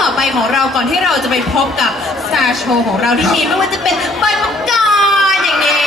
ต่อไปของเราก่อนที่เราจะไปพบกับ Star Show ของเราที่มีไม่ว่าจะเป็นใบมังกรอย่างนี้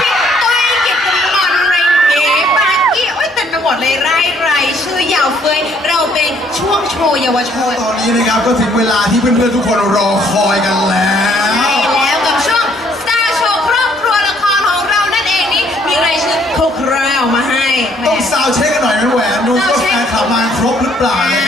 พี่ตุ้ยกิตติมนต์อะไรอย่างนี้ปากกี้โอ้ยเต็มไปหมดเลยไร่ไรชื่อยาวเฟ้ยเราเป็นช่วงโชว์เยาวชนตอนนี้นะครับก็ถึงเวลาที่เพื่อนๆทุกคนรอคอยกันแล้วใช่แล้วกับช่วง Star Show ครอบครัวละครของเรานั่นเองนี่มีรายชื่อคร่าวๆมาให้แหมต้อง sound check กันหน่อยนะแหวนดูว่าแฟนคลับมาครบหรือเปล่านะค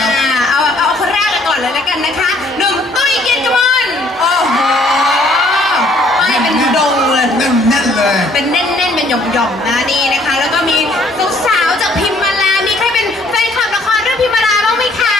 รับอ่าเอา นๆเป็นหย่อมๆนะนี่นะคะ แล้วก็มีสาวจากพิมมาลา มีใครเป็นแฟนคลับละครเรื่องพิมมาลาบ้างไหมคะ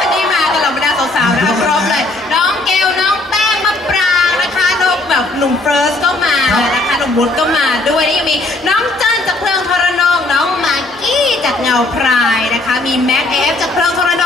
วันนี้มากันเหล่าบรรดาสาวๆนะคะครบเลย น้องเกลน้องแป้งมะปรางนะคะนกแบบหนุ่มเฟิร์สก็มานะคะหนุ่มวุฒิก็มาด้วยนี่ยังมีน้องเจิ้นจากเพลิงทรนงน้องมากกี้จากเงาพรายนะคะ มีแม็กเอฟจากเพลิงทรนง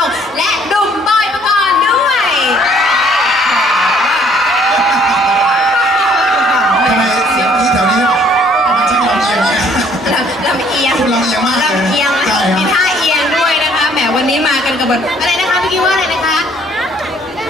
กันกับบทอะไรนะคะพี่กี้ว่าอะไรนะคะ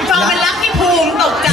ฟังเป็นรักพี่ภูมิตกใจ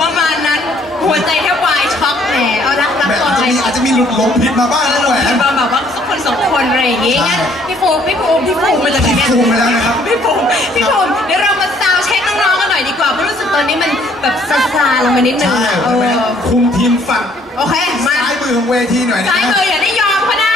ประมาณนั้นหัวใจแทบวายช็อกแหมเอารักรักแบบก่ออาจนจะมีอาจจะมีหลุดหลงผิดมาบ้างนะแหวนมาแบบว่าสักคนสองคนอะไรอย่างงี้ใช่งั้นพี่ภูมิพี่ภูมิพี่ภูมิมาจากไหนเนี่ยพี่ภูมิไปแล้วนะครับพี่ภูมิพี่ภูมิเดี๋ยวเรามา sound check น้องๆกันหน่อยดีกว่าเพราะรู้สึกตอนนี้มันแบบซาซาๆลงมานิดนึงใช่อะเอแหวนอคุมทีมฝั่งโอเคมาซ้ายมือของเวทีหน่อยนะซ้ายมืออย่าได้ยอมเขานะ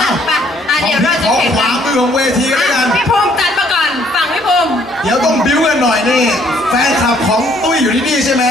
อะไปอะเดี๋ยวเราจะขอแข่งขกัวานมือของเวทีก็แล้วกันพี่ภูมิจัดมาก่อนฝั่งพี่ภูมิ เดี๋ยวต้องบิ้วกั นี่แฟนคลับของตุ้ยอยู่ที่นี่ใช่ไหม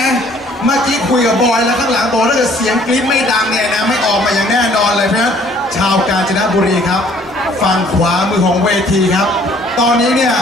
เมื่อกี้คุยกับบอยแล้วข้างหลังบอกถ้าเกิดเสียงกรี๊ดไม่ดังเนี่ยนะไม่ออกมาอย่างแน่นอนเลยเพราะฉะนั้นชาวกาญจนบุรีครับฝั่งขวามือของเวทีครับ ตอนนี้เนี่ย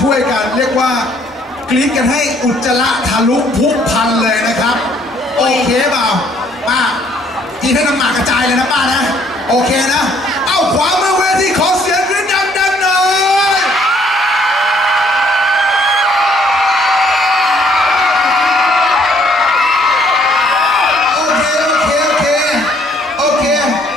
ช่วยกันเรียกว่ากรี๊ดกันให้อุจจาระทะลุพุพันเลยนะครับ โอเคเปล่าป้ากินให้น้ำหมากกระจายเลยนะป้านะ โอเคนะ เอ้าขวา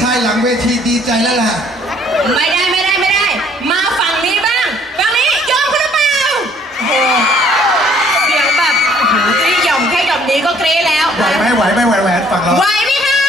ชายหลังเวทีดีใจแล้วล่ะ ไม่ได้ไม่ได้ไม่ได้ มาฝั่งนี้บ้างฝั่งนี้ยอมคุณหรือเปล่าโอ้โหเสียงแบบโอ้โหที่หย่อมแค่หย่อมนี้ก็เกรดแล้ว ไหวไหมไหวไหมไหวแหวนฝั่งเราไหวไหมคะ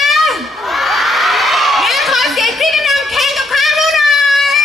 งั้นขอเสียงกรี๊ดดังๆแข่งกับข้างนู้นหน่อย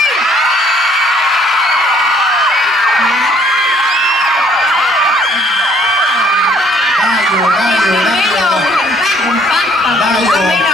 ได้อยู่ได้อยู่ได้ไม่อยอยู่มเห็นปะเห็นปะได้อยู่ก็ไม่น้อย